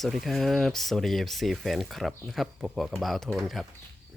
สวัสดีครับ สวัสดีเอฟซีแฟนครับนะครับปอปกระบาวโทนครับ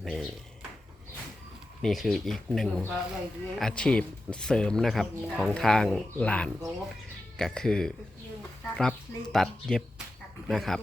นี่นี่คืออีกหนึ่งอาชีพเสริมนะครับของทางหลาน ก็คือรับตัดเย็บนะครับ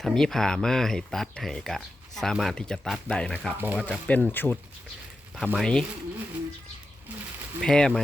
ถ้ามีผ่ามาให้ตัดให้กะสามารถที่จะตัดได้นะครับบอกว่าจะเป็นชุดผ้าไหม แพร่ไหม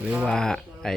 หรือว่าไอ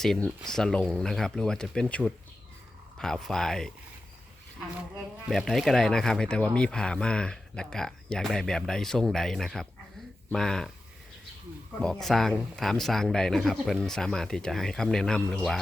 สินสลงนะครับ หรือว่าจะเป็นชุด ผ่าฝ่าย แบบใดก็ได้นะครับให้แต่ว่ามีผ่ามาแล้วก็อยากได้แบบใดทรงใดนะครับ มาบอกสร้างถามสร้างใดนะครับเพิ่นสามารถที่จะให้คำแนะนำหรือว่า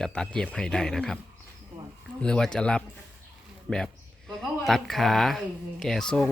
จะตัดเย็บให้ได้นะครับ หรือว่าจะรับแบบตัดขาแก่ทรง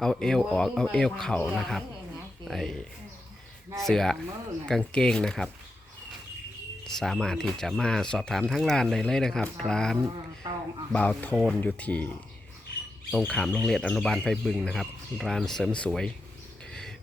เอาเอวออกเอาเอวเข่านะครับไอเสือกางเกงนะครับ สามารถที่จะมาสอบถามทั้งร้านได้เลยนะครับ ร้านบาวโทนอยู่ที่ตรงขามโรงเรียนอนุบาลไฟบึงนะครับ ร้านเสริมสวย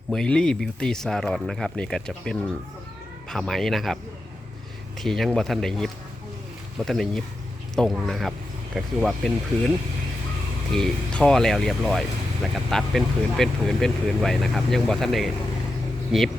เมยลี่บิวตี้ซารอนนะครับ นี่ก็จะเป็นผ้าไหมนะครับ ที่ยังบ่ทันได้ยิบบ่ทันได้ยิบตรงนะครับ ก็คือว่าเป็นพื้นที่ท่อแล้วเรียบร้อย แล้วก็ตัดเป็นผืนเป็นผืนเป็นผืนไว้นะครับ ยังบ่ทันได้ยิบ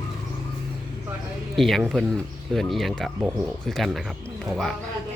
อีหยังเพิ่นเอื่นอีหยังกับโบโหคือกันนะครับ เพราะว่า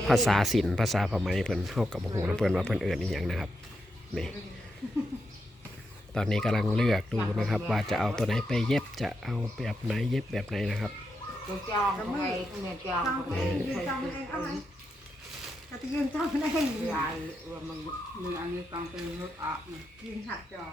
ภาษาศิลป์ภาษาพม่เพิ่นเข้ากับโบโหนะเพิ่นว่าเพิ่นเอื่นอีหยังนะครับนี่ตอนนี้กำลังเลือกดูนะครับ ว่าจะเอาตัวไหนไปเย็บจะเอาแบบไหนเย็บแบบไหนนะครับ Tôi cho cái này, cái này cho Trong cái cái này, ยืน phải จ้อง tự เองเอาไหม ấy. ก็จะยืนจ้องได้อย่างนี้ Lại rồi mình mình ăn đi con từ nước ọt này. ยืนหัดจอ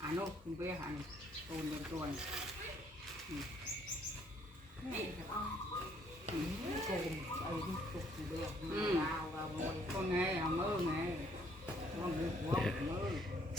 À nó không biết hả này. Tuần lên tuần. Ừ. Ừ. Cùng ấy đi tục thì được. Mà vào vào ngồi con nghe hả mơ nghe. Con được quá mơ.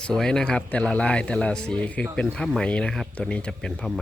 สวยนะครับแต่ละลายแต่ละสีคือเป็นผ้าไหมนะครับ ตัวนี้จะเป็นผ้าไหม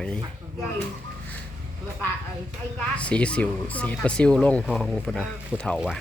สีสิว สีประซิวล่งหองพุ่นะผู้เฒ่าว่ะ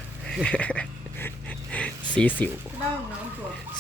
สีสิว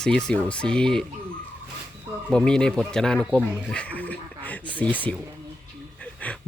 สีสิวสีบ่มีในพจนานุกรมสีสิว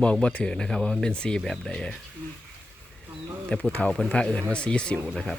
บอกบ่ถือนะครับ ว่ามันเป็นสีแบบใดแต่ผู้เฒ่าเพิ่นพาเอื่นว่าสีสิวนะครับ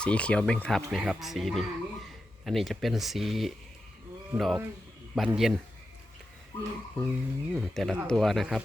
สีเขียวแมงทับนี่ครับ สีนี้อันนี้จะเป็นสีดอกบานเย็นแต่ละตัวนะครับ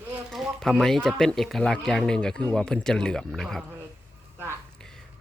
ผ้าไหมจะเป็นเอกลักษณ์อย่างหนึ่งก็คือว่าเพิ่นจะเหลื่อมนะครับ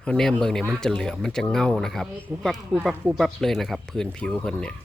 เขาแนมเบิ่งเนี่ยมันจะเหลื่อมมันจะเงานะครับปุ๊บปั๊บปุ๊บปั๊บปุ๊บปั๊บเลยนะครับพื้นผิวเพิ่นเนี่ย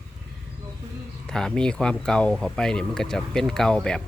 ถ้ามีความเกาเข้าไปเนี่ยมันก็จะเป็นเกาแบบ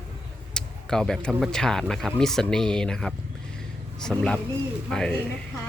กาแบบธรรมชาตินะครับ มิสเน่ห์นะครับสำหรับนี่ไอ้มัดเองนะคะ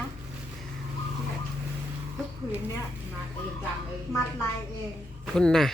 ทุกผืนเนี้ย Mà em cầm em. มัดลายเอง คุณนะ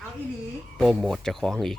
เอาอีหลีโปรโมทเจะของอีก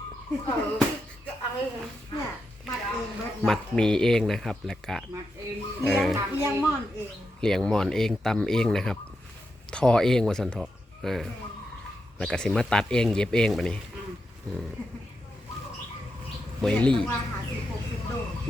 Ừ, cái ăn ấy. เนี่ยมัดเองเบิดมัดมีเองนะครับ แล้วก็ Mặt em. เลี้ยง cầm เลี้ยง em. ม่อนเองเหลียงหมอนเองตำเองนะครับ ทอเองว่าสันเถาะเออแล้วก็สิมาตัดเองเย็บเองแบบนี้ Ừ. เม ยลี่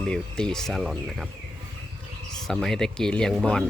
บิวตี้ซาลอนนะครับ สมัยตะกี้เลี้ยงมอน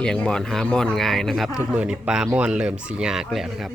เลี้ยงมอนหามอนง่ายนะครับ ทุกมือนี่ปลามอนเริ่มสิยากแล้วนะครับ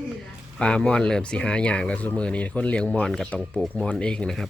ปลามอนเริ่มสิหายากแล้วทุกมือนี้คนเลี้ยงมอนก็ต้องปลูกมอนเองนะครับ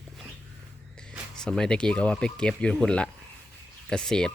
สมัยตะกี้ก็ว่าไปเก็บอยู่พุ่นละเกษตร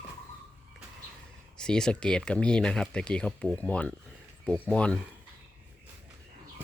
สีสเกตก็มีนะครับตะกี้เขาปลูกมอน ปลูกมอน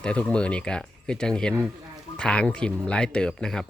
แต่ทุกมือนี่ก็คือจังเห็น ทางถิ่มหลายเติบนะครับ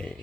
นี่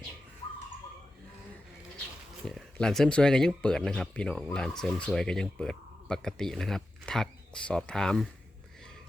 ร้านเสริมสวยก็ยังเปิดนะครับ พี่น้องร้านเสริมสวยก็ยังเปิดปกตินะครับ ทักสอบถาม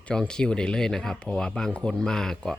จองคิวได้เลยนะครับ เพราะว่าบางคนมาก็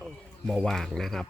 บว่างนะครับ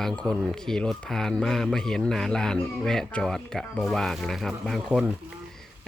บางคนขี่รถผ่านมามาเห็นหน้าร้าน แวะจอดกะบว่างนะครับ บางคน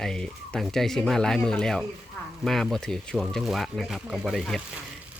ไอ้ตั้งใจสิมาหลายมือแล้ว มาบ่ถือช่วงจังหวะนะครับก็บ่ได้เฮ็ด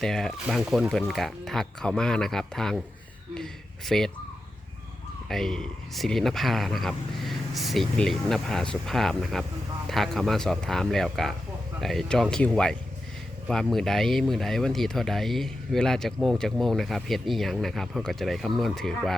แต่บางคนเพิ่นกะทักเข้ามานะครับ ทางเฟซไอ้สิรินภานะครับสิรินภาสุภาพนะครับทักเข้ามาสอบถามแล้วกะไอ้จองคิวไว้ว่ามือใดมือใดวันที่เท่าใดเวลาจากโมงจากโมงนะครับเฮ็ดอีหยังนะครับเฮาก็จะได้คำนวณถือว่า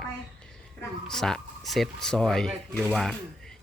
สะเซ็ตซอยหรือว่า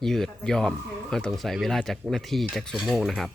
ยืดย่อมมันต้องใส่เวลาจากนาทีจากชั่วโมงนะครับ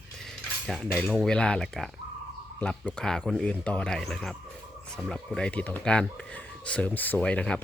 จะได้ลงเวลาล้วก็ รับลูกค้าคนอื่นต่อได้นะครับสำหรับผู้ใดที่ต้องการเสริมสวยนะครับ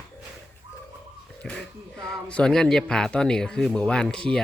ส่วนงานเย็บผ้าตอนนี้ก็คือมือว่านเคลีย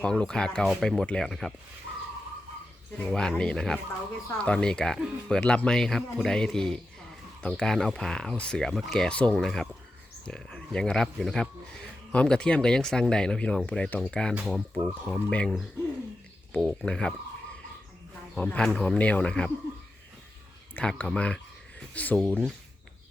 ของลูกค้าเก่าไปหมดแล้วนะครับเมื่อวานนี้นะครับ ตอนนี้ก็เปิดรับไหมครับ ผู้ใดที่ต้องการเอาผ้าเอาเสือมาแก่ส่งนะครับยังรับอยู่นะครับหอมกระเทียมก็ยังสั่งได้นะพี่น้องผู้ใดต้องการหอมปลูกหอมแบงปลูกนะครับ หอมพันธุ์หอมแนวนะครับ ทักเข้ามา 0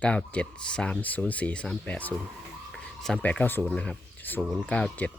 9 7 3 0 4 3 8 0 3 8 9 0 นะครับ 0 9 7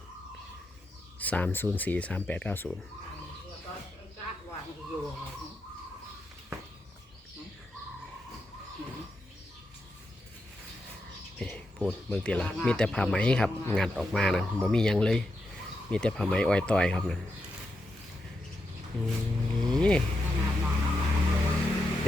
3 0 4 3 8 9 0นี่พูดเบิ่งตีละมีแต่ผ้าไหมครับงัดออกมานะบ่มียังเลย มีแต่ผ้าไหมอ้อยต่อยครับนั่น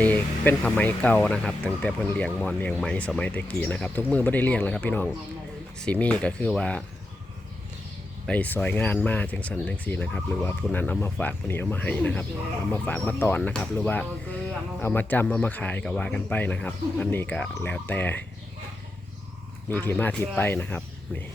นี่เป็นผ้าไหมเก่านะครับตั้งแต่เพิ่นเลี้ยงมอนเลี้ยงไหมสมัยตะกี้นะครับ ทุกมือไม่ได้เลี้ยงแล้วครับพี่น้องสีมีก็คือว่าไปซอยงานมาจังสันจังสีนะครับ หรือว่าผู้นั้นเอามาฝากผู้นี้เอามาให้นะครับ เอามาฝากมาตอนนะครับ หรือว่าเอามาจำเอามาขายก็ว่ากันไปนะครับ อันนี้ก็แล้วแต่มีที่มาที่ไปนะครับนี่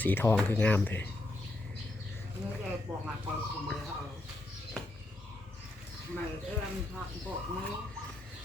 สีทองคืองามเลย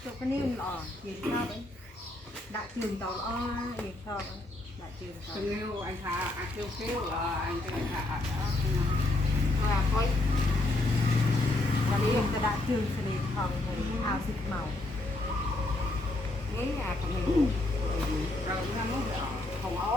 Chụp cái niêm lò, nhìn sao đấy Đã trường tàu lo, nhìn sao đấy Đã trường tàu คือนิ้วอันขาอันเขี้ยวๆอันเป็นขาอันว่าค่อย Và đi ta đã trường sẽ đến phòng rồi áo xịt màu นี่อยากทำให้เราเนี่ยมันของออ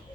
ก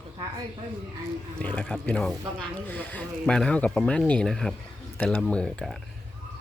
แต่ถ้าไอ้เขามีอันนี่แหละครับพี่น้องบางงานนี่เราเคยบ้านเฮากับประมาณนี้นะครับ แต่ละมือก็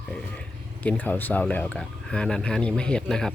เอ่อกินข้าวเช้าแล้วก็หานั้นหานี้มาเฮ็ดนะครับ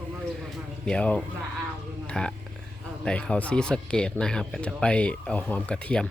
เดี๋ยวถ้าได้เข้าซีสะเกตนะครับ ก็จะไปเอาหอมกระเทียม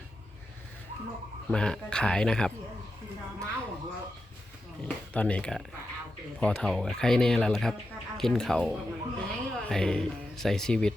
มาขายนะครับ ตอนนี้ก็ พอเท่ากับใครแน่แล้วล่ะครับ กินเขาให้ใส่ชีวิต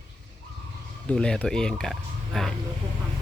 ดูแลตัวเองกะได้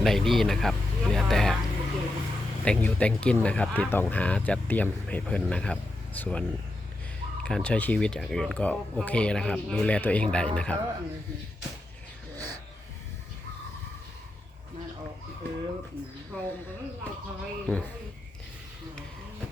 ได้ดีนะครับเหลือแต่แต่งอยู่แต่งกินนะครับ ที่ต้องหาจัดเตรียมให้เพิ่นนะครับ ส่วนการใช้ชีวิตอย่างอื่นก็โอเคนะครับ ดูแลตัวเองได้นะครับ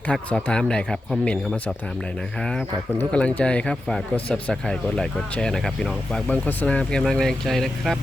ทักสอบถามได้ครับ คอมเมนต์เข้ามาสอบถามได้นะครับ ขอบคุณทุกกำลังใจครับ ฝากกด subscribe กดไลค์ กดแชร์นะครับ พี่น้อง ฝากเบิ้งโฆษณาเพื่อเป็นกำลังแรงใจนะครับ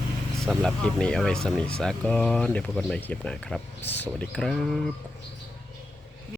สำหรับคลิปนี้เอาไว้สำนีสากอนเดี๋ยวพบกันใหม่คลิปหน้าครับ สวัสดีครับ